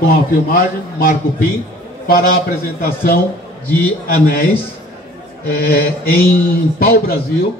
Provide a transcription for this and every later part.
com a filmagem, Marco Pim, para a apresentação de anéis é, em pau-brasil,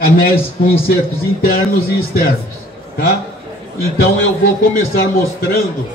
anéis com insertos internos e externos, tá? Então eu vou começar mostrando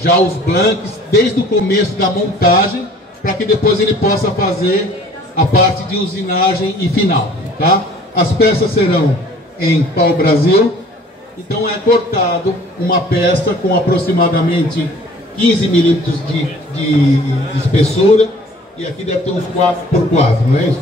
já os blanks desde o começo da montagem, para que depois ele possa fazer a parte de usinagem e final, tá? As peças serão em pau-brasil, então é cortado uma peça com aproximadamente 15 milímetros de, de, de, espessura e aqui deve ter uns 4 por 4, não é isso?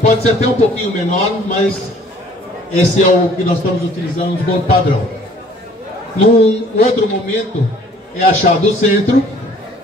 Pode ser até um pouquinho menor, mas esse é o que nós estamos utilizando no padrão. Num outro momento é achado o centro,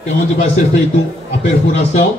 que é onde vai ser feita a perfuração.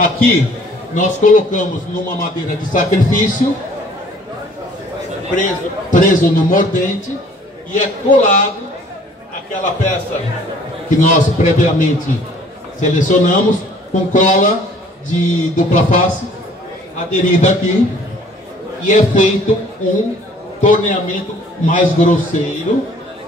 Aqui nós colocamos numa madeira de sacrifício, preso, preso no mordente, e é colado aquela peça que nós previamente selecionamos com cola de dupla face aderida aqui e é feito um torneamento mais grosseiro,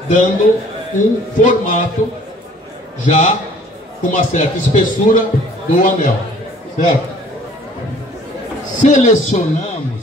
dando um formato já com uma certa espessura do anel certo? Selecionamos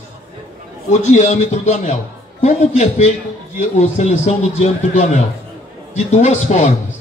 o diâmetro do anel. Como que é feito a seleção do diâmetro do anel? De duas formas.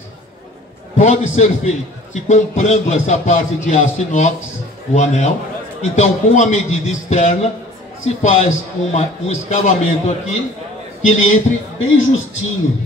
Pode ser feito se comprando essa parte de aço inox, o anel. Então, com a medida externa, se faz uma, um escavamento aqui, que ele entre bem justinho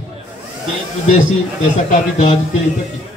dentro desse, dessa cavidade feita aqui.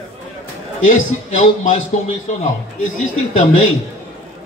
Esse é o mais convencional. Existem também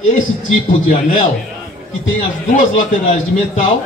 esse tipo de anel que tem as duas laterais de metal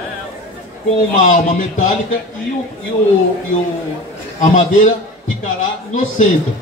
com uma alma metálica e, o, e, o, e o, a madeira ficará no centro.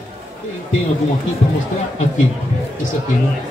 Tem, tem algum aqui para mostrar? Aqui. Esse aqui, né?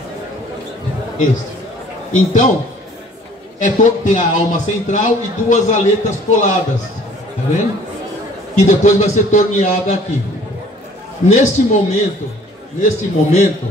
Esse. Então, é, tem a alma central e duas aletas coladas. Tá vendo? Que depois vai ser torneada aqui. Neste momento, neste momento,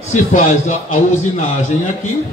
se faz a, a usinagem aqui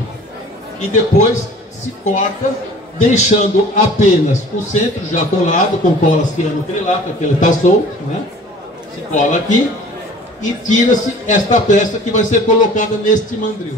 e depois se corta, deixando apenas o centro já colado com cola cianocrilato, que ele está solto, né? Se cola aqui e tira-se esta peça que vai ser colocada neste mandril.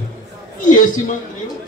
E esse mandril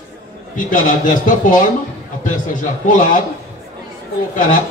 ficará desta forma, a peça já colada, colocará,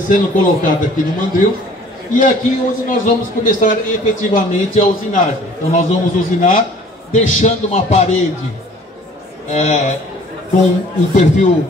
sendo colocada aqui no mandril, e aqui onde nós vamos começar efetivamente a usinagem. Então nós vamos usinar deixando uma parede é, com um perfil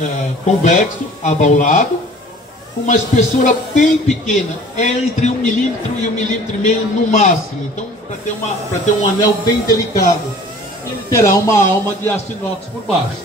é, convexo, abaulado, com uma espessura bem pequena, é entre um milímetro e um milímetro e meio no máximo. Então, para ter, ter um anel bem delicado, ele terá uma alma de aço inox por baixo.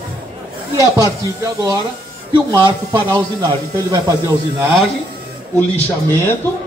E a partir de agora, que o Marco fará a usinagem. Então ele vai fazer a usinagem, o lixamento,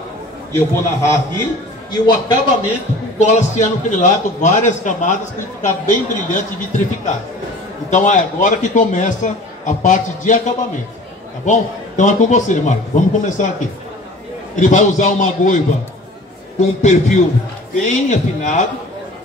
e eu vou narrar aqui, e o acabamento com cola cianocrilato, várias camadas, para ficar bem brilhante e vitrificado. Então é agora que começa a parte de acabamento, tá bom? Então é com você, Marco. Vamos começar aqui. Ele vai usar uma goiva com um perfil bem afinado.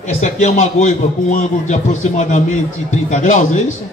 Essa aqui é uma goiva com um ângulo de aproximadamente 30 graus, é isso?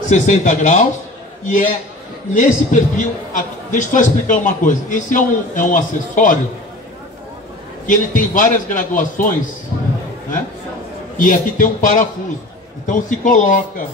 60 graus. E é nesse perfil, deixa eu só explicar uma coisa. Esse é um, é um acessório que ele tem várias graduações, né? E aqui tem um parafuso. Então se coloca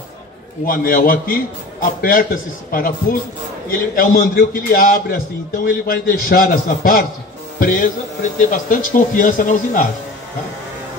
o anel aqui, aperta-se esse parafuso, ele é um mandril que ele abre assim. Então ele vai deixar essa parte presa para ter bastante confiança na usinagem. Tá?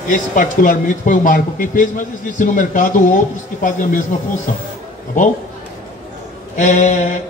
Esse particularmente foi o Marco quem fez, mas existe no mercado outros que fazem a mesma função. Tá bom? É,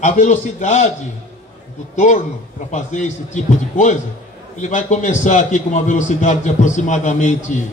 a velocidade do torno para fazer esse tipo de coisa, ele vai começar aqui com uma velocidade de aproximadamente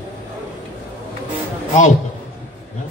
alta. Né?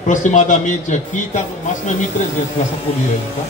Aproximadamente aqui, tá, no máximo é 1300 para essa polia aí, tá?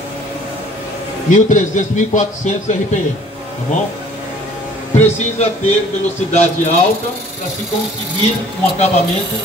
1300, 1400 RPM, tá bom? Precisa ter velocidade alta para se conseguir um acabamento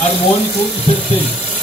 harmônico e perfeito.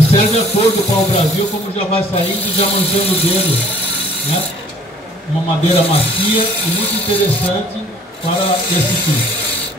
Observe a cor do pau-brasil, como já vai saindo e já manchando o dedo. Né? Uma madeira macia e muito interessante para esse tipo.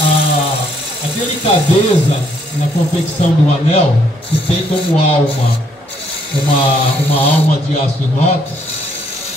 a, a delicadeza na confecção do anel, que tem como alma uma, uma alma de aço inox,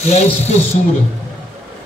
é a espessura.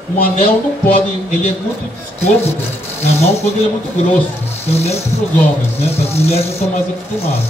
Um anel não pode, ele é muito descômodo na mão quando ele é muito grosso, pelo menos para os homens, né? As mulheres já estão mais acostumadas.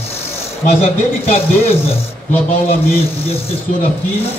Mas a delicadeza do abaulamento e a espessura fina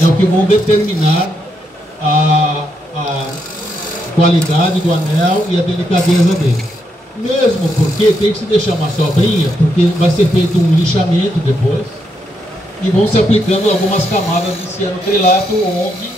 é o que vão determinar a, a qualidade do anel e a delicadeza dele. Mesmo porque tem que se deixar uma sobrinha, porque vai ser feito um lixamento depois e vão se aplicando algumas camadas de cianocrilato, onde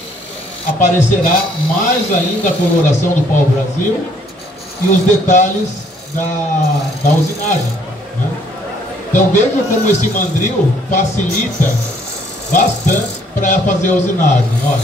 aparecerá mais ainda a coloração do pau-brasil e os detalhes da, da usinagem. Né? Então veja como esse mandril facilita bastante para fazer a usinagem. Olha,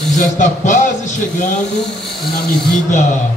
ele já está quase chegando na medida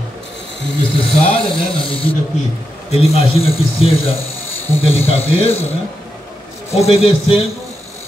necessária, né? na medida que ele imagina que seja com delicadeza, né? obedecendo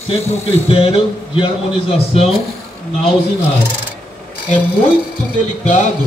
sempre um critério de harmonização na usinagem. É muito delicado,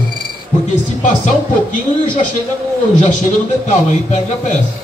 porque se passar um pouquinho ele já chega no, já chega no metal, aí perde a peça.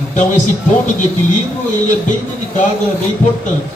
Então esse ponto de equilíbrio ele é bem delicado, é bem importante.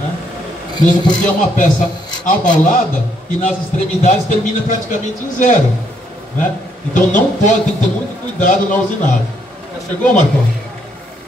Né? Mesmo porque é uma peça abaulada e nas extremidades termina praticamente em zero. Né? Então não pode, tem que ter muito cuidado na usinagem. Já chegou, Marcão?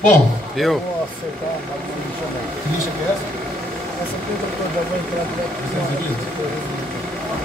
Bom. Deu.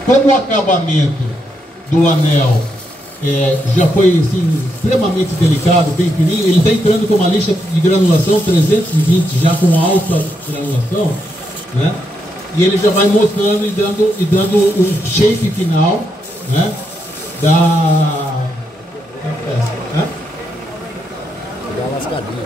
Como o acabamento do anel é, já foi assim, extremamente delicado, bem fininho, ele está entrando com uma lixa de granulação 320, já com alta granulação, né? E ele já vai mostrando e dando, e dando um shape final né? da, da peça. Né? Dá uma lascadinha.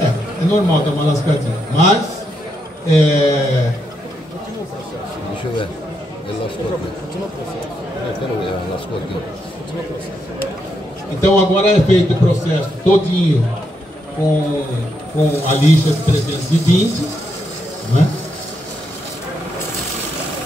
É, é normal dar uma lascadinha. Mas é, Deixa eu ver. Ele lascou aqui. Eu quero ver, ele lascou aqui. Então agora é feito o processo todinho com, com a lixa de 320, né?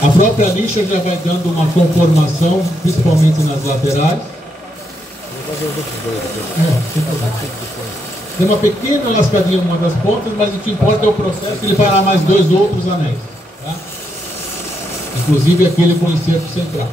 A própria lixa já vai dando uma conformação, principalmente nas laterais. É. Tem uma pequena lascadinha numa das pontas, mas o que importa é o processo, ele fará mais dois outros anéis. Inclusive aquele com inserto central.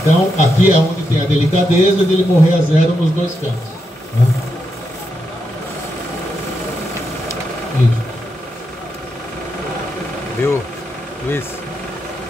Então, aqui é onde tem a delicadeza de ele morrer a zero nos dois cantos. Né? Viu, Luiz?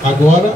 Agora,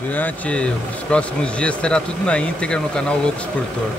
Durante os próximos dias terá tudo na íntegra no canal Loucos por Tor.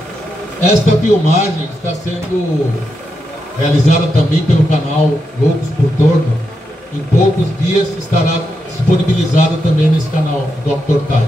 esta filmagem está sendo realizada também pelo canal Loucos por Torno. Em poucos dias estará disponibilizada também nesse canal, Dr. Tai.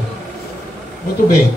Muito bem.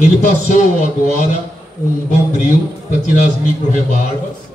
Ele passou agora um bombril para tirar as micro rebarbas.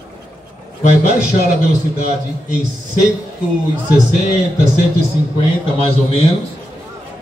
Vai baixar a velocidade em 160, 150 mais ou menos.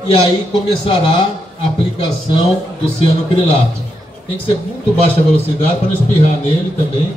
E aí começará a aplicação do cianocrilato. Tem que ser muito baixa a velocidade para não espirrar nele também.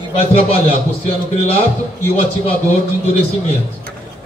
E vai trabalhar com o cianocrilato e o ativador de endurecimento.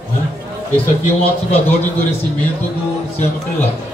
né? Esse aqui é um ativador de endurecimento do cianocrilato.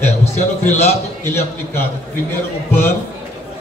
É, o cianocrilato ele é aplicado primeiro no pano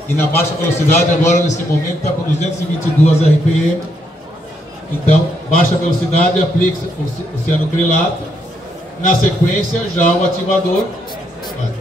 e na baixa velocidade agora nesse momento está com 222 RPM. Então, baixa velocidade aplica o ci- o cianocrilato. Na sequência já o ativador. Olha,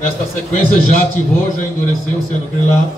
Nesta sequência já ativou, já endureceu o cianocrilato.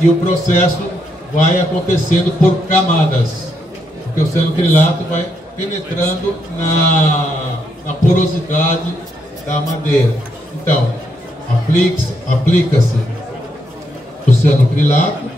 E o processo vai acontecendo por camadas. Porque o cianocrilato vai penetrando na, na porosidade da madeira. Então, aplica-se o cianocrilato,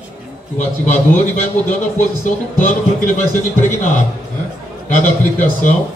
o ativador, e vai mudando a posição do pano porque ele vai sendo impregnado. né? Cada aplicação,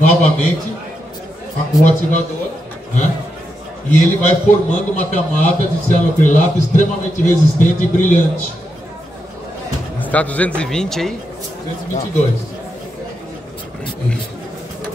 novamente, o ativador, né? e ele vai formando uma camada de cianocrilato extremamente resistente e brilhante. Está 220 aí? 122.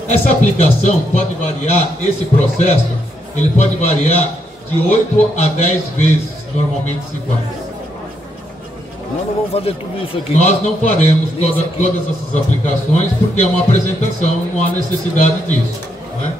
Essa aplicação pode variar, esse processo, ele pode variar de 8 a 10 vezes, normalmente se faz. Nós não vamos fazer tudo isso aqui. Nós não faremos toda, todas essas aplicações porque é uma apresentação, não há necessidade disso. Né?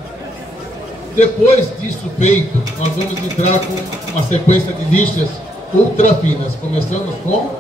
Depois disso feito, nós vamos entrar com uma sequência de lixas ultra finas. Começamos com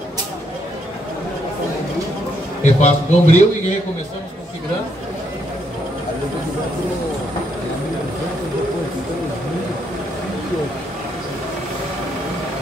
repasso bombril e recomeçamos com figurante.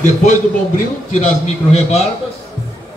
Depois do bombril, tirar as micro rebarbas,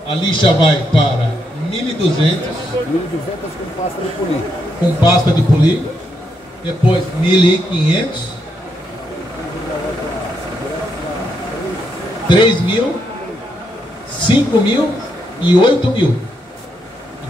a lixa vai para 1.200 1.200 com pasta de polir. com pasta de polir, depois 1.500, 3.000, 5.000 e 8.000.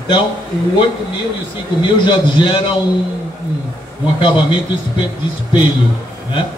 Então, o 8.000 e o 5.000 já gera um, um, um acabamento de espelho, né?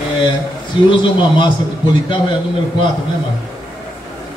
É, se usa uma massa de policarro, é a número 4, né, Marco?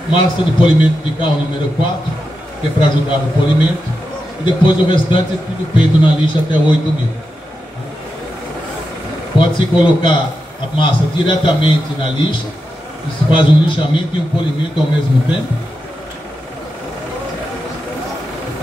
Massa de polimento de carro número 4, que é para ajudar no polimento. E depois o restante tudo feito na lixa até 8 mil. Pode-se colocar a massa diretamente na lixa, se faz um lixamento e um polimento ao mesmo tempo.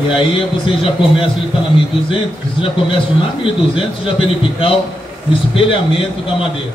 E aí você já começa, ele está na 1200, você já começa na 1200 já verificar o espelhamento da madeira.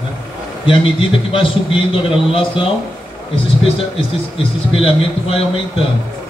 né? E à medida que vai subindo a granulação, esse espelhamento vai aumentando.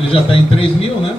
Ele já está em 3 mil, né?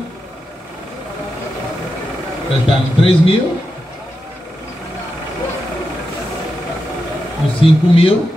Já está em 3 mil. Nos 5 mil.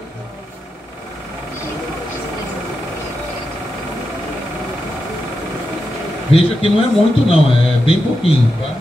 Veja que não é muito não, é bem pouquinho, tá?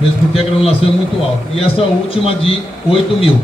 Mesmo porque a granulação é muito alta. E essa última de 8 mil.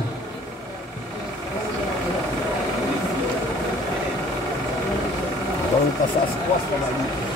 Agora vamos passar as costas da lixa.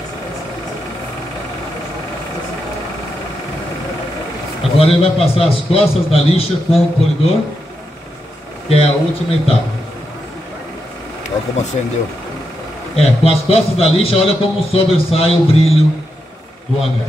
Agora ele vai passar as costas da lixa com o polidor, que é a última etapa. Olha como acendeu. É, com as costas da lixa, olha como sobressai o brilho do anel.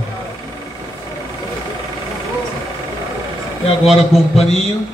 E agora com o paninho,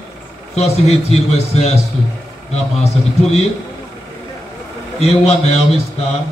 só se retira o excesso da massa de polir e o anel está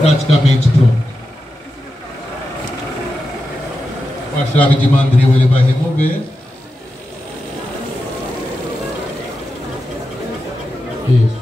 praticamente pronto. Com a chave de mandril ele vai remover. Isso.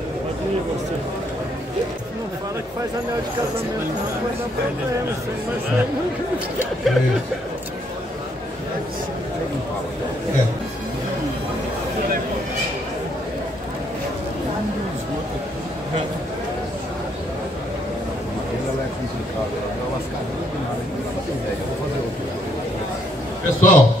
Pessoal,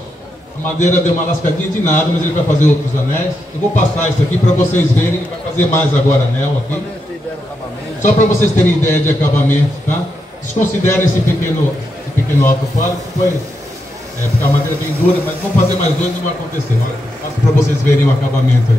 a madeira deu uma lascadinha de nada, mas ele vai fazer outros anéis. Eu vou passar isso aqui para vocês verem. Ele vai fazer mais agora anel aqui. Só para vocês terem ideia de acabamento, tá? Desconsiderem esse pequeno, esse pequeno alto quadro, foi é, porque a madeira é bem dura, mas vamos fazer mais dois e não vai acontecer. Faço para vocês verem o acabamento. aí.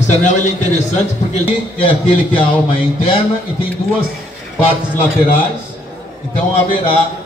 Esse anel ele é interessante porque ele é aquele que a alma é interna e tem duas partes laterais. Então haverá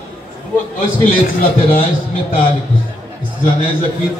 dois filetes laterais metálicos. Esses anéis aqui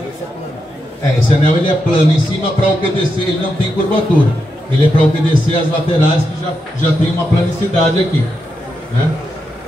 é, esse anel ele é plano em cima para obedecer, ele não tem curvatura. Ele é para obedecer as laterais que já, já tem uma planicidade aqui. né?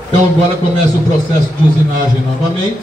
Então agora começa o processo de usinagem novamente.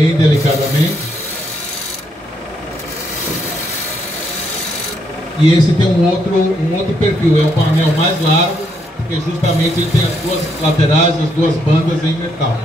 Bem delicadamente. E esse tem um outro, um outro perfil, é um anel mais largo, porque justamente ele tem as duas laterais, as duas bandas em metal.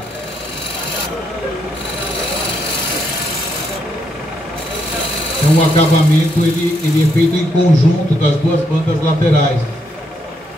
Então o acabamento ele, ele é feito em conjunto das duas bandas laterais.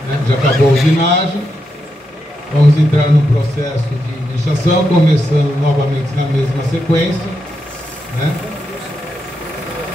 né? Já acabou a usinagem, vamos entrar no processo de lixação, começando novamente na mesma sequência. Né?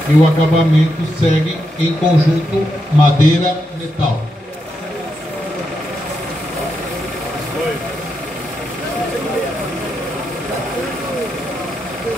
e o acabamento segue em conjunto madeira-metal.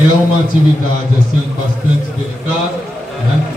é uma atividade assim bastante delicada, né?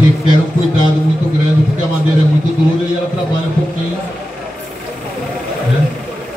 Requer um cuidado muito grande porque a madeira é muito dura e ela trabalha um pouquinho?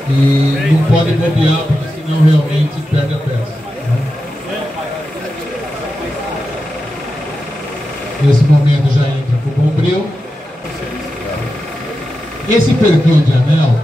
E não pode bobear porque senão realmente perde a peça. Né? Nesse momento já entra com o bombril. Esse perfil de anel,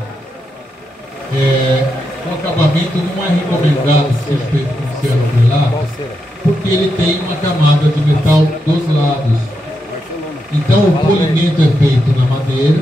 é, o acabamento não é recomendado ser feito com cerobilato, porque ele tem uma camada de metal dos lados. Então o polimento é feito na madeira,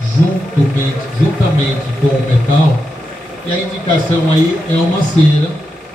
juntamente, juntamente com o metal, e a indicação aí é uma cera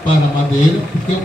para madeira, porque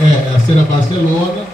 é a cera Barcelona,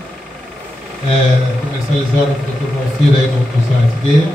é, comercializada pelo Dr. Valcir aí no, no site dele,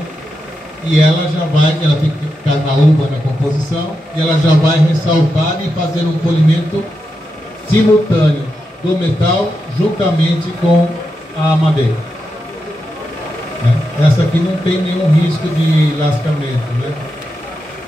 e ela já vai, ela tem carnaúba na composição, e ela já vai ressaltar e fazer um polimento simultâneo do metal juntamente com a madeira. Né? Essa aqui não tem nenhum risco de lascamento, né?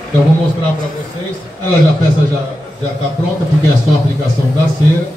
Então vou mostrar para vocês. Ela já a peça já já está pronta porque é só a aplicação da cera.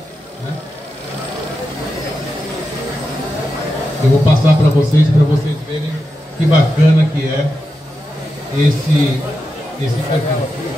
Né? Eu vou passar para vocês para vocês verem que bacana que é esse esse perfil.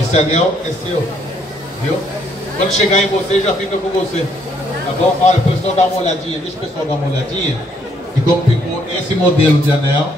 Esse anel é seu, viu? Quando chegar em você, já fica com você. Tá bom? Olha, o pessoal dá uma olhadinha, deixa o pessoal dar uma olhadinha de como ficou esse modelo de anel.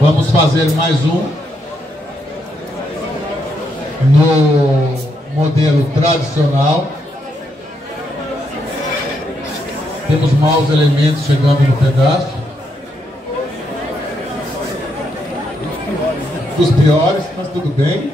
Vamos fazer mais um no modelo tradicional. Temos maus elementos chegando no pedaço. Dos piores, mas tudo bem.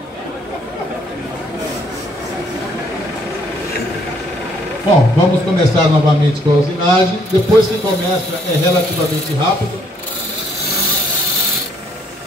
Bom, vamos começar novamente com a usinagem. Depois que começa é relativamente rápido.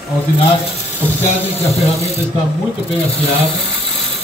A usinagem. Observem que a ferramenta está muito bem afiada.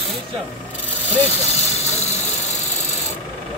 Christian, Christian.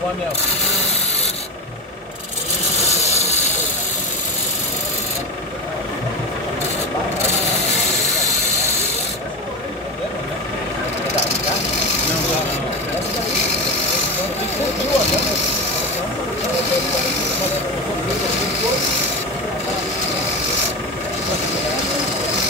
O anel.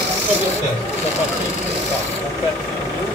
Vamos fazer o teste. Sapatinho de metal. Confere no mil.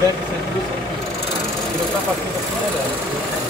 Deve ser duas aqui. E o sapatinho da Cinderela.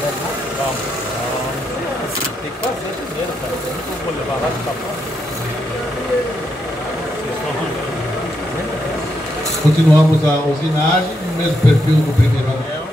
Continuamos a usinagem, no mesmo perfil do primeiro anel.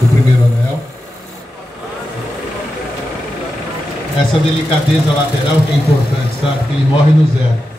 Do primeiro anel. Essa delicadeza lateral que é importante, sabe? Que ele morre no zero.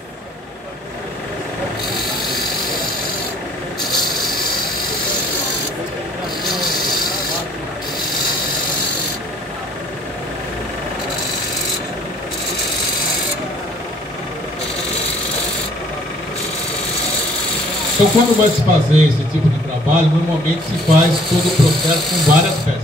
Quando vai se fazer esse tipo de trabalho, normalmente se faz todo o processo com várias peças.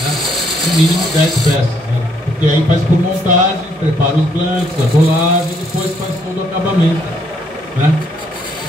Né? No mínimo 10 peças. Né? Porque aí faz por montagem, prepara os blancos, a colagem depois faz todo o acabamento. Né?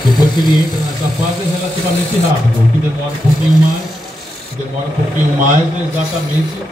Depois que ele entra nessa fase é relativamente rápido. O que demora um pouquinho mais, o que demora um pouquinho mais é exatamente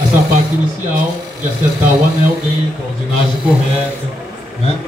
essa parte inicial de acertar o anel dentro, a usinagem correta. Né?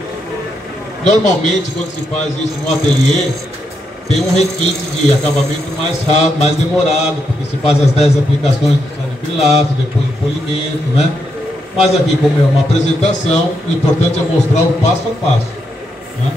Normalmente, quando se faz isso no ateliê, tem um requinte de acabamento mais rápido, mais demorado, porque se faz as 10 aplicações do sanicrilato, depois o polimento, né? Mas aqui, como é uma apresentação, o importante é mostrar o passo a passo. Né?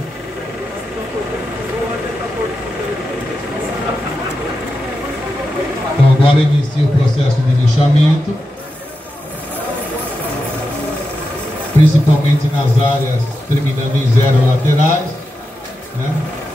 Então agora inicia o processo de lixamento, principalmente nas áreas terminando em zero laterais.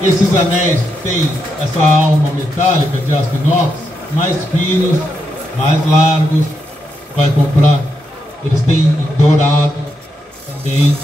Esses anéis têm essa alma metálica de aço inox mais finos, mais largos. Vai comprar, eles têm dourado também,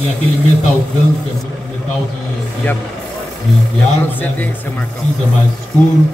e aquele metal gun, que é metal de, E a, de, de arma, né? Cinza mais escuro.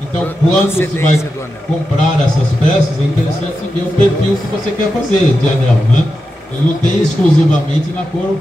Então, quando se vai comprar essas peças, é interessante ver o perfil que você quer fazer de anel, né? Ele não tem exclusivamente na cor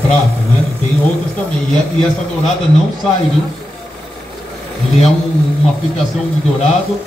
prata, né? Tem outras também. E, e essa dourada não sai, viu? Ele é um, uma aplicação de dourado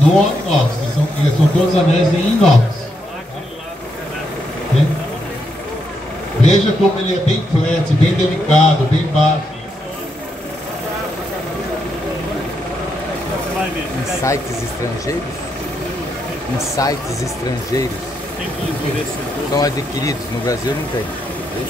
no inox. São, são todos anéis em inox. Veja como ele é bem flat, bem delicado, bem baixo. Em sites estrangeiros? Em sites estrangeiros são adquiridos. No Brasil não tem.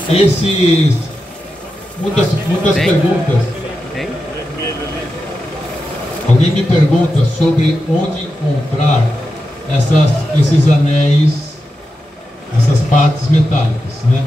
Esses. Muitas, muitas Tem? perguntas. Tem? Alguém me pergunta sobre onde encontrar essas, esses anéis, essas partes metálicas, né?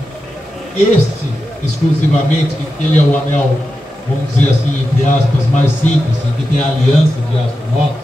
Este, exclusivamente, que ele é o anel, vamos dizer assim, entre aspas, mais simples, que tem a aliança de aço inox,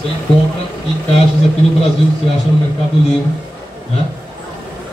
você encontra em caixas aqui no Brasil, você acha no Mercado Livre, né?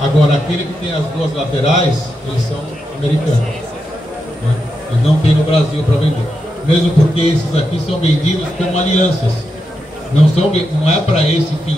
Agora, aquele que tem as duas laterais, eles são americanos. Né? E não tem no Brasil para vender. Mesmo porque esses aqui são vendidos como alianças. Não, são, não é para esse fim.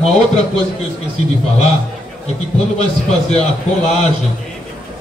Uma outra coisa que eu esqueci de falar é que quando vai se fazer a colagem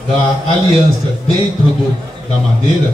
da aliança dentro do, da madeira,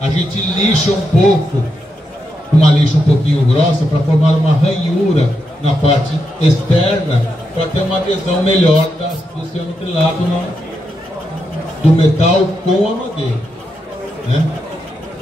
a gente lixa um pouco, uma lixa um pouquinho grossa, para formar uma ranhura na parte externa, para ter uma adesão melhor da, do cianocrilato na, do metal com a madeira. Né?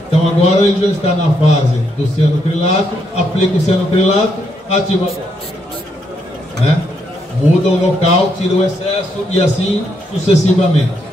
Então agora ele já está na fase do cianocrilato, aplica o cianocrilato, ativa, né? muda o local, tira o excesso e assim sucessivamente.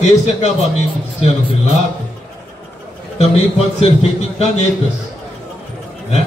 Esse acabamento de cianocrilato também pode ser feito em canetas, né?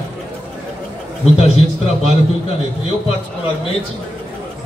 Muita gente trabalha com caneta. Eu particularmente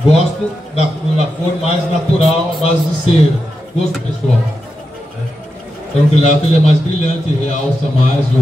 gosto da, da cor mais natural, à base de cera, gosto pessoal. né? Então o crilato ele é mais brilhante, realça mais o,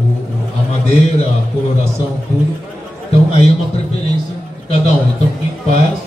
o- a madeira, a coloração, tudo. Então aí é uma preferência de cada um. Então quem faz,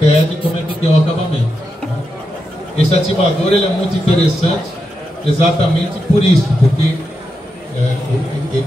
pede como é que tem o acabamento. né? Esse ativador ele é muito interessante exatamente por isso, porque é,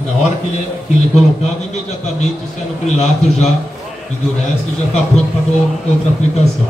na hora que ele, que ele é colocado, imediatamente o cianocrilato já endurece e já está pronto para outra aplicação.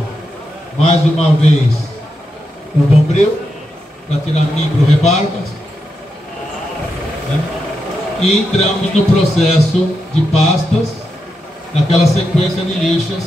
Mais uma vez, o bombril, para tirar micro rebarbas. né? E entramos no processo de pastas, naquela sequência de lixas,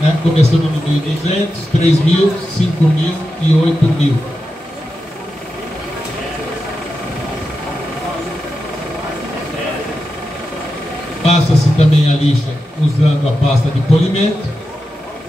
né? começando no 1.200, 3.000, 5.000 e 8.000. também a lixa usando a pasta de polimento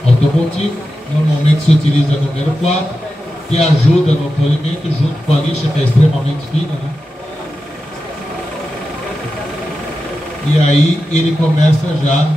automotivo. Normalmente se utiliza a número 4, que ajuda no polimento junto com a lixa, que é extremamente fina. Né? E aí ele começa já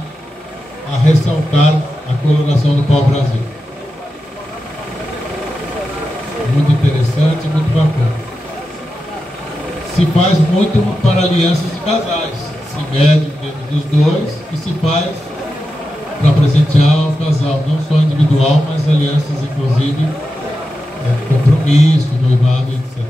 a ressaltar a coloração do pau-brasil. Muito interessante, muito bacana. Se faz muito para alianças de casais. Se mede o dedo dos dois e se faz para presentear o casal, não só individual, mas alianças, inclusive, é, compromisso, noivado, etc.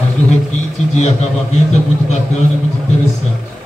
Mas o requinte de acabamento é muito bacana, é muito interessante.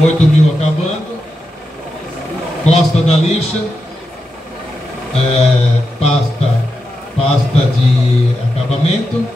Oito mil acabando. Costa da lixa. é, pasta, pasta de acabamento.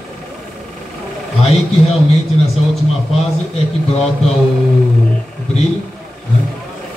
Aí que realmente nessa última fase é que brota o, o brilho. Né?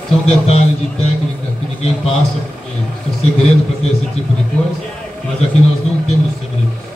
São detalhes de técnica que ninguém passa, porque é segredo para ter esse tipo de coisa, mas aqui nós não temos segredos.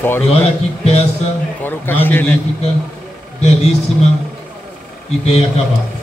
Fora E olha que peça cachê, né? magnífica, belíssima e bem acabada.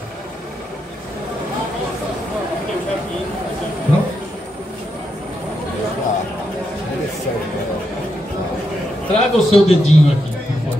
Pronto? Traga o seu dedinho aqui, por favor.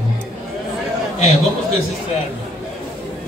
É, vamos ver se serve.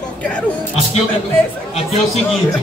Qualquer um. Aqui, é Esse aqui é o seguinte: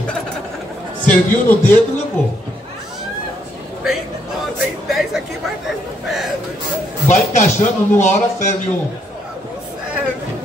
serviu no dedo, levou. Tem, ó, tem 10 aqui, mas 10 não serve. Vai encaixando, numa hora serve um. Não serve.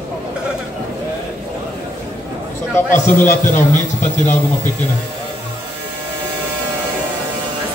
Só está passando lateralmente para tirar alguma pequena. Mas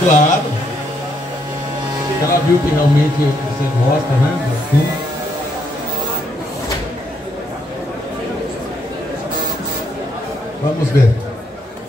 Claro. Ela viu que realmente você gosta, né? do assunto. Vamos ver.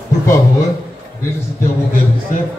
Por favor, veja se tem algum dedo de certo.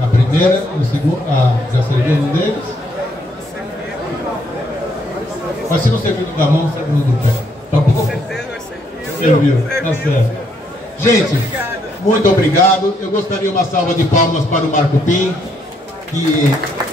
A primeira, o segundo, ah, já serviu um deles. Mas se não serviu no da mão, serve no do pé. Tá bom? Serviu, tá certo. Gente, muito obrigado. Eu gostaria uma salva de palmas para o Marco Pim, que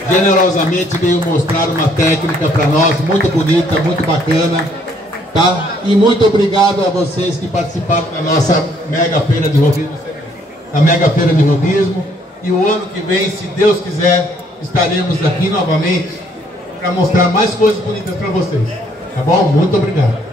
generosamente veio mostrar uma técnica para nós, muito bonita, muito bacana. Tá? E muito obrigado a vocês que participaram da nossa mega feira de rodismo, a mega feira de rodismo. E o ano que vem, se Deus quiser, estaremos aqui novamente para mostrar mais coisas bonitas para vocês. Tá bom? Muito obrigado.